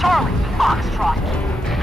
Charlie, Foxtrot.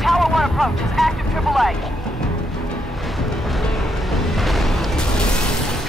Tower 1 approaches. Active AAA.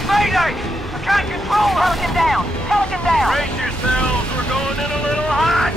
Mayday! I can't control her! Pelican down. Pelican down. Brace yourselves, we're going in a little hot!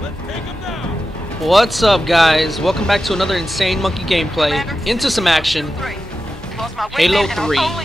Let's take them down! What's up, guys? Welcome back to another insane monkey gameplay. Commander, Into some action. Three. Halo wingman and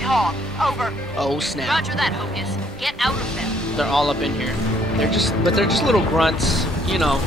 our 3. Over. Oh snap! Roger that, Hocus. Get out of them. They're all up in here. They're just, but they're just little grunts. You know,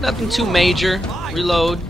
nothing too major. Reload.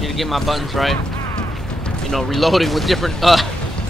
Need to get my buttons right. You know, reloading with different, uh,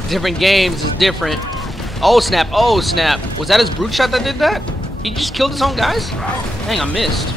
different games is different. Oh snap! Oh snap! Was that his brute shot that did that? He just killed his own guys? Dang, I missed.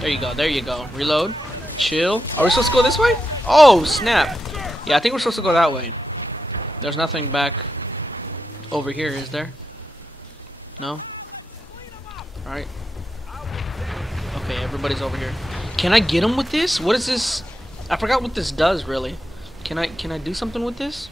There you go. There you go. Reload. Chill. Are we supposed to go this way? Oh snap! Yeah, I think we're supposed to go that way. There's nothing back over here, is there? No? Alright. Okay, everybody's over here. Can I get him with this? What is this? I forgot what this does, really. Can I can I do something with this?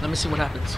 Let me see what happens.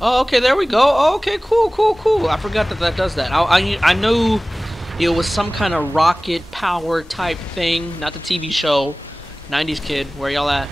Oh, okay, there we go. Oh, okay, cool, cool, cool. I forgot that that does that. I, I, I knew it was some kind of rocket power type thing, not the TV show. 90s kid, where y'all at?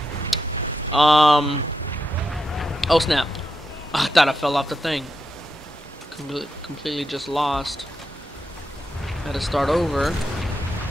Um. Oh snap! I thought I fell off the thing. Comple completely just lost. Had to start over.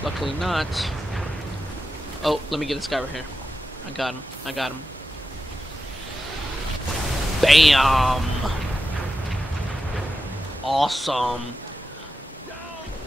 Luckily not. Oh, let me get this guy right here. I got him. I got him. Bam! Awesome.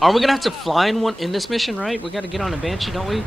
Are we gonna have to fly in one in this mission, right? We gotta get on a banshee, don't we?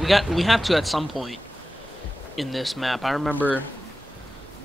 We got we have to at some point in this map. I remember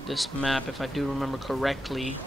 this map if I do remember correctly.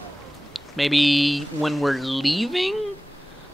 Maybe when we're leaving?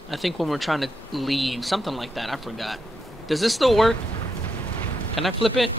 I think when we're trying to leave, something like that. I forgot. Does this still work? Can I flip it?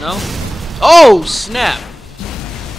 No? Oh, snap.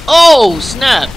Oh, snap.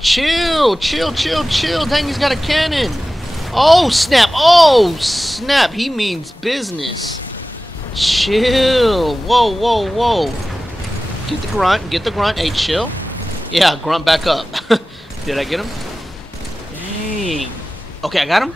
Chill, chill, chill, chill. Dang, he's got a cannon. Oh, snap. Oh, snap. He means business. Chill. Whoa, whoa, whoa. Get the grunt. Get the grunt. Hey, chill. Yeah, grunt back up. Did I get him? Dang. Okay, I got him.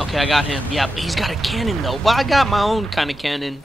Okay, I got him. Yeah, but he's got a cannon, though. Well, I got my own kind of cannon.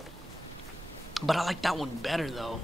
But I like that one better, though.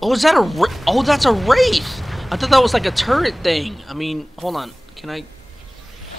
Oh, is that a... Oh, that's a Wraith. I thought that was like a turret thing. I mean, hold on. Can I...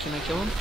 Can I kill him?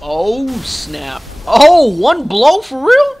Oh, snap. Oh, one blow for real?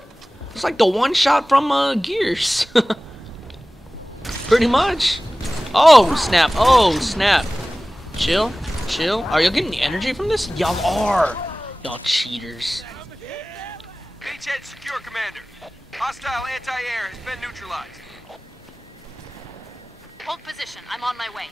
It's like the one shot from uh, Gears. Pretty much. Oh, snap. Oh, snap. Chill. Chill. Are y'all getting the energy from this? Y'all are. Y'all cheaters. Beachhead secure, Commander. Hostile anti-air has been neutralized. Hold position. I'm on my way.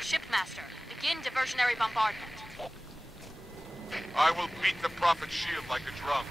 Shipmaster, begin diversionary bombardment. I will beat the Prophet's shield like a drum.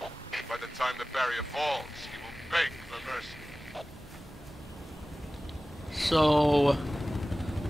By the time the barrier falls, he will beg for mercy. So...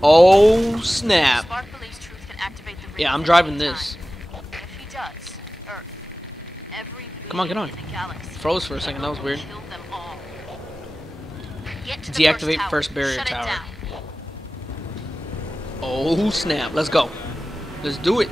Oh, snap. Truth can activate the Yeah, I'm driving this. If he does, Earth, every Come on, get on. in galaxy Froze for a second, that was weird. kill them all. Get to Deactivate first, first tower. barrier Shut tower. down. Oh, snap. Let's go. Let's do it.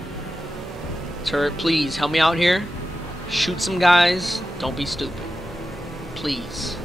Turret, please, help me out here. Shoot some guys. Don't be stupid. Please.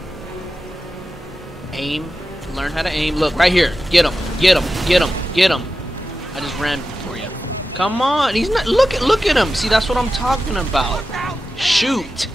Aim. Learn how to aim. Look, right here. Get him. Get him. Get him. Get him. I just ran for you. Come on. He's not. Look at. Look at him. See, that's what I'm talking about. Shoot.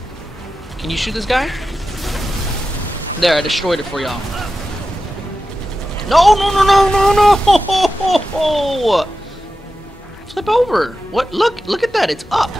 Can you shoot this guy? There, I destroyed it for y'all. No, no, no, no, no, no! Flip over. What? Look, look at that. It's up.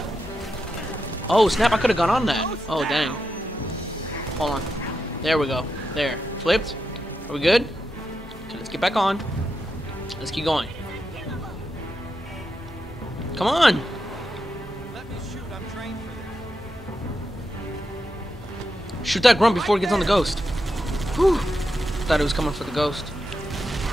Oh, snap. I could have gone on that. Oh, dang. Hold on. There we go. There. Flipped. Are we good? Okay, let's get back on. Let's keep going. Come on. Shoot, I'm trained for this. Shoot that grunt before it gets on the ghost. Whew. Thought it was coming for the ghost.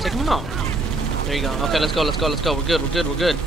Take him out. There you go. Okay, let's go, let's go, let's go. We're good, we're good, we're good.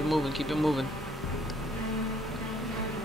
You're! Keep it moving, keep it moving.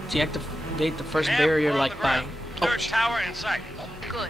Deactiv activate the first Ma'am, barrier like the by. ground. Oh, Third tower in sight. Good.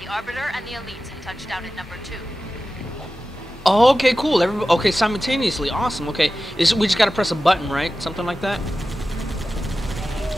The Arbiter and the Elites have touched down at number two. oh, okay, cool. Every, okay, simultaneously, awesome. Okay, is we just gotta press a button, right? Something like that.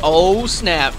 Oh snap!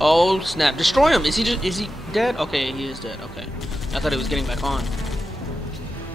Oh snap! Destroy him. Is he just? Is he dead? Okay, he is dead. Okay, I thought he was getting back on.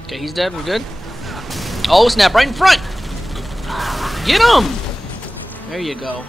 Okay, he's dead. We're good. Oh snap! Right in front. Get him! There you go.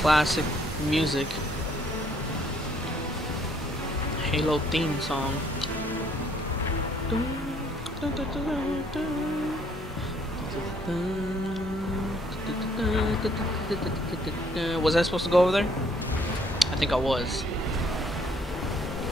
Classic music. Halo theme song. Was I supposed to go over there? I think I was.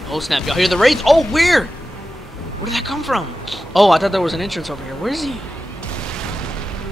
Oh snap, y'all hear the raids? Oh, where? Where did that come from? Oh, I thought there was an entrance over here. Where is he?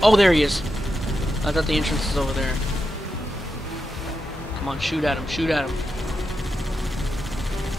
Oh, there he is. I thought the entrance was over there. Come on, shoot at him, shoot at him.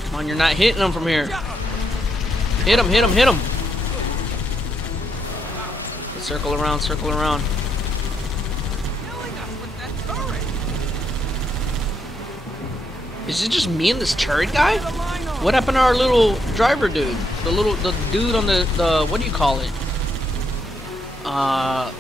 Come on, you're not hitting him from here. Hit him, hit him, hit him. Circle around, circle around. Is it just me and this turret guy? What happened to our little driver dude? The little, the dude on the, the, what do you call it? Uh,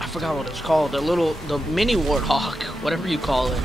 I forgot what it's called. The little, the mini warthog, whatever you call it.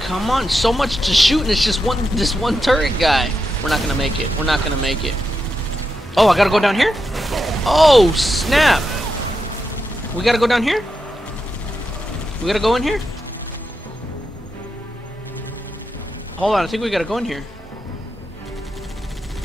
Come on, so much to shoot and it's just one, this one turret guy. We're not gonna make it. We're not gonna make it. Oh, I gotta go down here? Oh, snap. We gotta go down here? We gotta go in here? Hold on, I think we gotta go in here.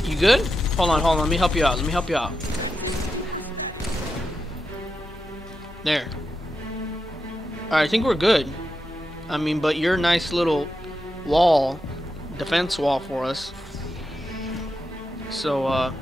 You good? Hold on, hold on, let me help you out. Let me help you out. There. Alright, I think we're good. I mean, but your nice little wall, defense wall for us. So, uh,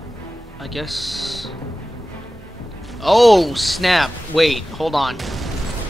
I guess... Oh, snap. Wait, hold on.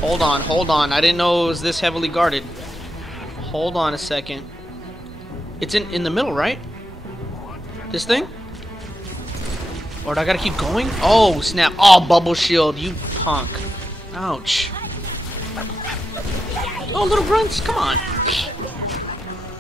Hold on, hold on. I didn't know it was this heavily guarded. Hold on a second. It's in, in the middle, right? This thing? Or do I gotta keep going? Oh, snap. Oh, bubble shield, you punk. Ouch. Oh, little grunts, come on.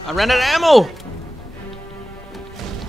I ran out of ammo.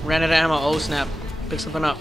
Ran out of ammo. Oh, snap. Pick something up.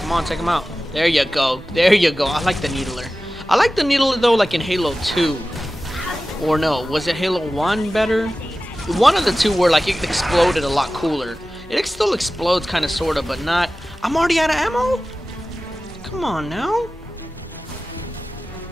Come on, take him out. There you go. There you go. I like the needler. I like the needler, though, like in Halo 2. Or no, was it Halo 1 better? One of the two were like it exploded a lot cooler. It still explodes kind of sort of, but not... I'm already out of ammo? Come on now.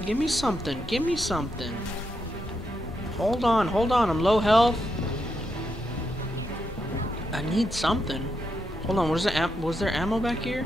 Give me something. Give me something. Hold on, hold on. I'm low health. I need something. Hold on, was there, was there ammo back here?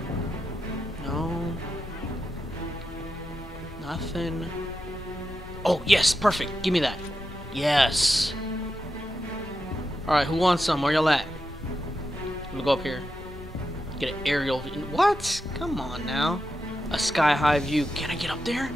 No. Nothing. Oh, yes, perfect. Give me that. Yes. Alright, who wants some? Where y'all at? Let me go up here. Get an aerial view. What? Come on now. A sky high view. Can I get up there?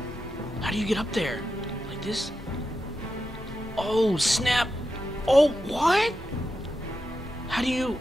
How do you get up there? Like this? Oh, snap. Oh, what? How do you...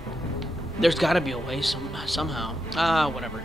There's got to be a way some somehow. Ah, whatever.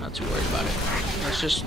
Not too worried about it. Let's just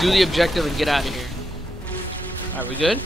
do the objective and get out of here. Are we good?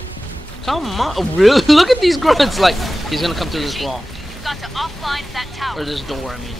Come on. Really? Look at these grunts. Like, he's going to come through this wall. You've got to offline that tower. Or this door, I mean.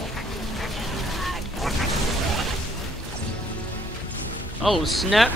Oh, snap.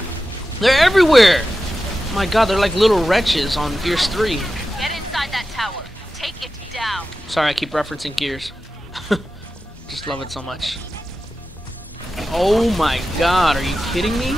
They're everywhere. My god, they're like little wretches on Gears 3. Get inside that tower. Take it down. Sorry, I keep referencing Gears. Just love it so much. Oh my god, are you kidding me?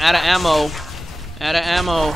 Out of ammo. Out of ammo.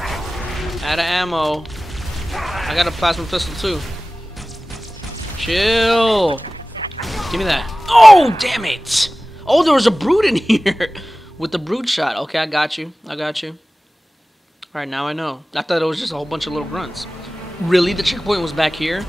Out of ammo. I got a plasma pistol too. Chill. Give me that. Oh, damn it. Oh, there was a brute in here. With the brute shot. Okay, I got you. I got you. Alright, now I know. I thought it was just a whole bunch of little grunts. Really? The checkpoint was back here?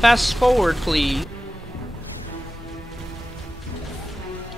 Fast forward, please.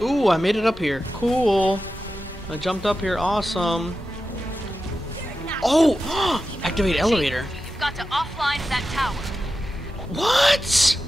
Ooh, I made it up here. Cool. I jumped up here. Awesome. Oh! Activate elevator. You've got to offline that tower. What?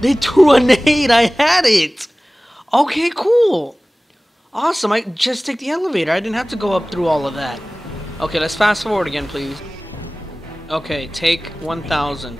They threw a nade. I had it. Okay, cool. Awesome. I just take the elevator. I didn't have to go up through all of that. Okay, let's fast forward again, please. Okay, take 1,000.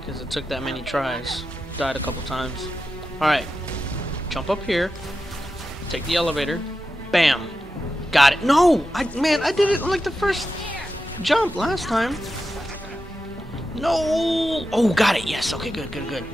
Because it took that many tries. Died a couple times. Alright. Jump up here. Take the elevator. Bam. Got it. No! I Man, I did it on like the first jump last time. No! Oh, got it. Yes. Okay, good, good, good.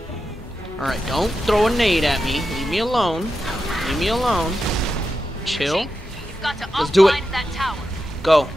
Alright, don't throw a nade at me. Leave me alone. Leave me alone. Chill. Chief, you've got to Let's do it. offline that tower. Go.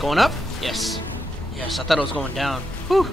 Going up? Yes. Yes, I thought it was going down. Whew.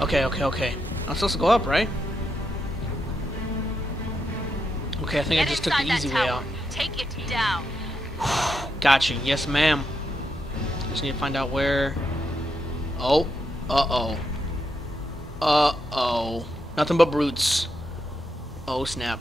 Okay, okay, okay. I'm supposed to go up, right? Okay, I think I just took the easy way out. Take it down. Got you. Yes, ma'am. Just need to find out where... Oh. Uh-oh. Uh-oh. Nothing but brutes. Oh, snap.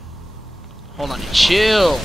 Hold on. Chill.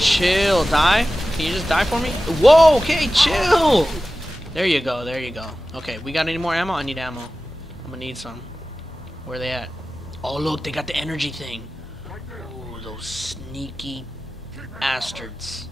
Chill. Die? Can you just die for me? Whoa, okay, chill. There you go. There you go. Okay, we got any more ammo? I need ammo. I'm gonna need some. Where they at? Oh, look, they got the energy thing. Ooh, those sneaky bastards.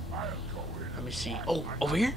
Let me see. Oh, over here?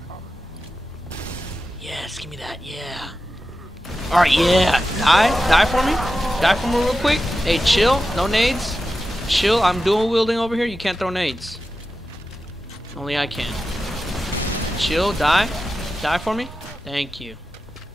Yes, give me that. Yeah. Alright, yeah. Die. Die for me. Die for me real quick. Hey, chill. No nades. Chill. I'm dual wielding over here. You can't throw nades. Only I can. Chill. Die. Die for me. Thank you.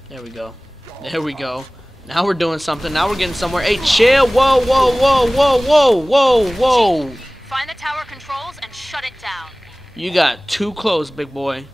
There we go. There we go. Now we're doing something. Now we're getting somewhere. Hey, chill. Whoa, whoa, whoa, whoa, whoa, whoa, whoa. Find the tower controls and shut it down. You got too close, big boy.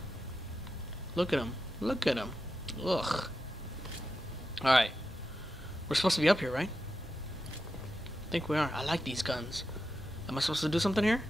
Look at him. Look at him. Ugh. Alright. We're supposed to be up here, right? I think we are. I like these guns. Am I supposed to do something here?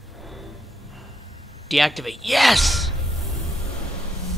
Deactivate. Yes!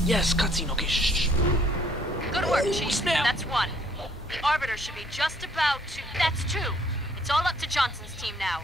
Yes, cutscene. Okay, shh, shh. Good work, Chief. snap. That's one. The Arbiter should be just about to... That's two. It's all up to Johnson's team now.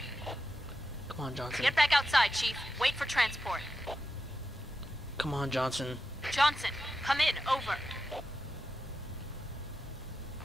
Come on, Johnson. Get back outside, Chief. Wait for transport. Come on, Johnson. Johnson, come in. Over.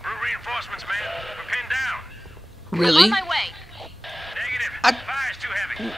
Brute reinforcements, man. We're pinned down. Really? On my way. Negative. I- Fire's too heavy.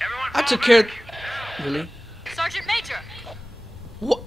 Everyone I fall took care back. Really? Sergeant Major. What?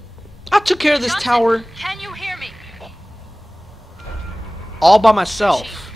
I took care of this Johnson, tower Can you hear me? all by myself. Chief,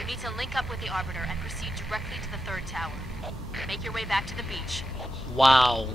you need to link up with the Arbiter and proceed directly to the third tower. Make your way back to the beach. Wow.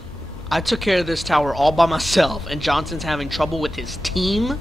I took care of this tower all by myself, and Johnson's having trouble with his team?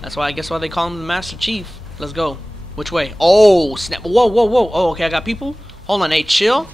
That's why I guess why they call him the Master Chief. Let's go. Which way? Oh, snap. Whoa, whoa, whoa. Oh, okay, I got people. Hold on, hey, chill.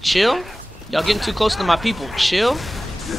Chill. Y'all getting too close to my people. Chill.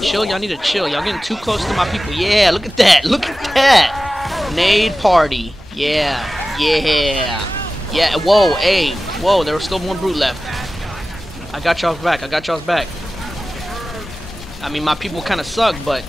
Chill, y'all need to chill. Y'all getting too close to my people. Yeah, look at that. Look at that. Nade party. Yeah. Yeah. Yeah. Whoa, hey. Whoa, there was still one brute left. I got y'all's back. I got y'all's back. I mean, my people kind of suck, but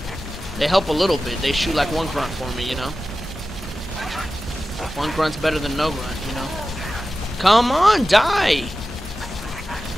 they help a little bit. They shoot like one grunt for me, you know? One grunt's better than no grunt, you know? Come on, die!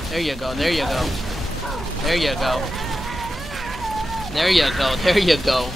There you go, there you go. There you go. There you go, there you go.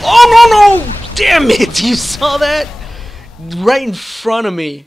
Oh, no, no! Damn it! You saw that? Right in front of me.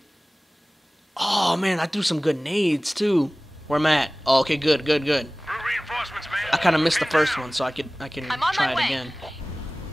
Oh, man, I threw some good nades, too. Where I'm at. Oh, okay, good, good, good. Brute reinforcements, man. I kind of missed the first one, so I could I can try it way. again.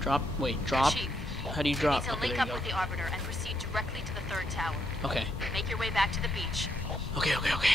Drop. Wait. Drop. Chief, How do you you drop? need to Okay, link there up you with the and proceed directly to the third tower. Okay. Make your way back to the beach. Okay. Okay. Okay.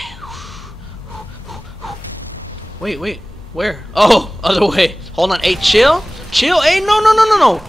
Wait. Wait. Where? Oh, other way. Hold on. Hey, chill. Chill. Hey, no, no, no, no, no.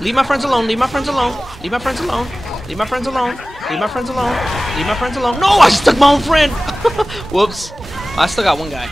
Leave my friends alone. Leave my friends alone. Leave my friends alone. Leave my friends alone. Leave my friends alone. Leave my friends alone. No, I stuck my own friend. Whoops. I still got one guy.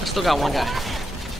I still got one guy.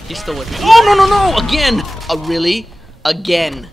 He's still with me. Oh, no, no, no. Again. Uh, really? Again.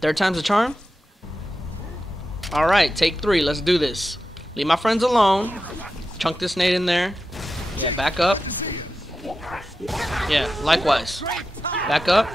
Third time's a charm? Alright, take three. Let's do this. Leave my friends alone. Chunk this nade in there. Yeah, back up. Yeah, likewise. Back up.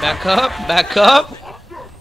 Back up. Back up.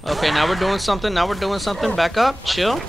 Okay, now we're doing something. Now we're doing something. Back up. Chill.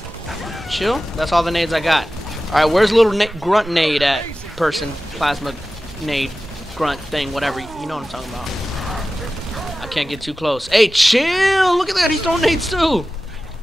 Chill. That's all the nades I got. Alright, where's little na grunt nade at? Person. Plasma nade. Grunt thing. Whatever. You know what I'm talking about. I can't get too close. Hey, chill! Look at that. He's throwing nades too.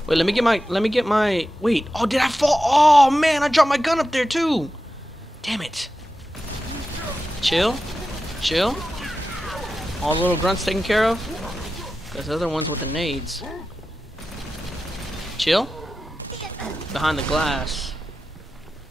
Wait, let me get my let me get my wait. Oh, did I fall? Oh man, I dropped my gun up there too. Damn it. Chill. Chill. All the little grunts taken care of. There's other ones with the nades. Chill. Behind the glass.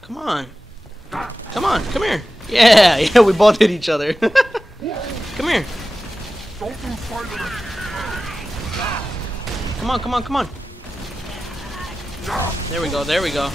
Come on. Come on, come here. Yeah, yeah, we both hit each other. come here. Come on, come on, come on. There we go, there we go.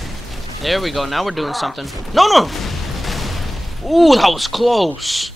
There we go, now we're doing something. No, no! Ooh, that was close.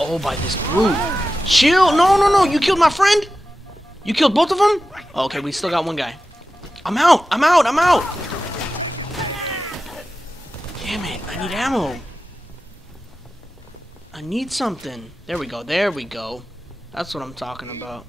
Oh, by this brute. Chill. No, no, no. You killed my friend? You killed both of them? Okay, we still got one guy. I'm out. I'm out. I'm out. Damn it. I need ammo. I need something. There we go. There we go. That's what I'm talking about.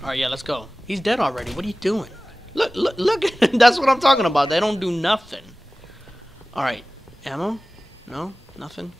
Alright, yeah, let's go. He's dead already. What are you doing? Look, look, look. That's what I'm talking about. They don't do nothing. Alright. Ammo? No? Nothing?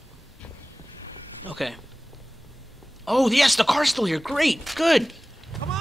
Okay. Oh, yes, the car's still here. Great. Good.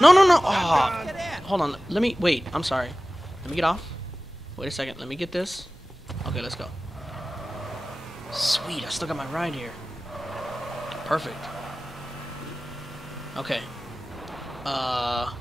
No, no, no. Oh, hold on. Let me... Wait. I'm sorry. Let me get off. Wait a second. Let me get this. Okay, let's go. Sweet. I still got my ride here. Perfect. Okay. Uh...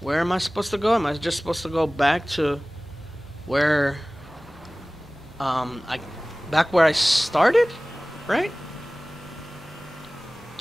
Where am I supposed to go? Am I just supposed to go back to where... Um, I... Back where I started? Right?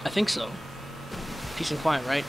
I think so. Peace and quiet, right?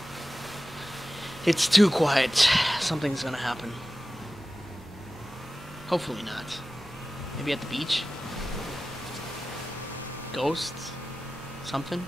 It's too quiet. Something's gonna happen. Hopefully not. Maybe at the beach? Ghosts? Something?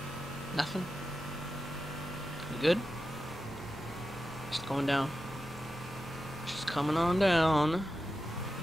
Nothing? We good? Just going down. Just coming on down.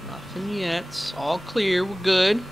Nothing yet. All clear. We're good.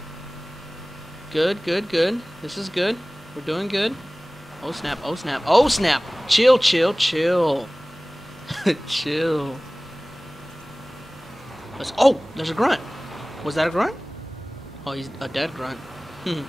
Good, good, good. This is good. We're doing good. Oh snap, oh snap, oh snap! Chill, chill, chill. chill. Let's, oh, there's a grunt. Was that a grunt? Oh, he's a dead grunt. Hmm.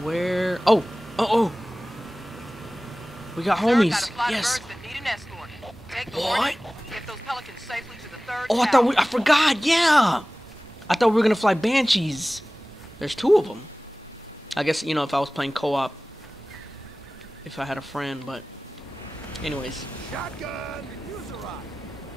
Where? Oh, oh, oh. We got homies. Yes. What? Oh, I thought we. I forgot. Yeah. I thought we were gonna fly banshees. There's two of them. I guess you know if I was playing co-op, if I had a friend. But, anyways.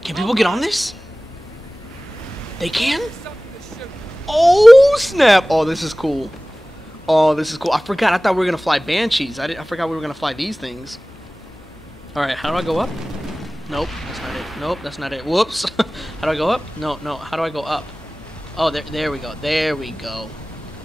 Can people get on this? They can? Oh snap! Oh, this is cool. Oh, this is cool. I forgot. I thought we were gonna fly banshees. I, did, I forgot we were gonna fly these things. All right, how do I go up? Nope, that's not it. Nope, that's not it. Whoops. how do I go up? No, no. How do I go up? Oh, there, there we go. There we go.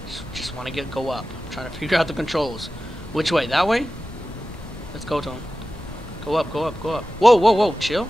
Just, just want to get go up. I'm trying to figure out the controls. Which way? That way? Let's go, Tone. Go up, go up, go up. Whoa, whoa, whoa. Chill.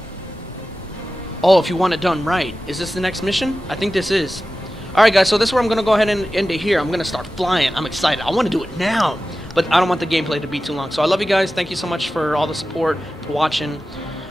Oh, if you want it done right. Is this the next mission? I think this is. Alright guys, so this is where I'm going to go ahead and end it here. I'm going to start flying. I'm excited. I want to do it now. But I don't want the gameplay to be too long. So I love you guys. Thank you so much for all the support, for watching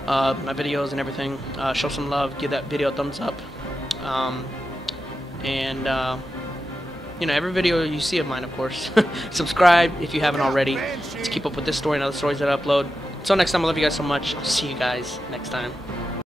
uh, my videos and everything. Uh, show some love. Give that video a thumbs up. Um, and, uh, you know, every video you see of mine, of course. Subscribe if you haven't already to keep up with this story and other stories that I upload. Until next time, I love you guys so much. I'll see you guys next time.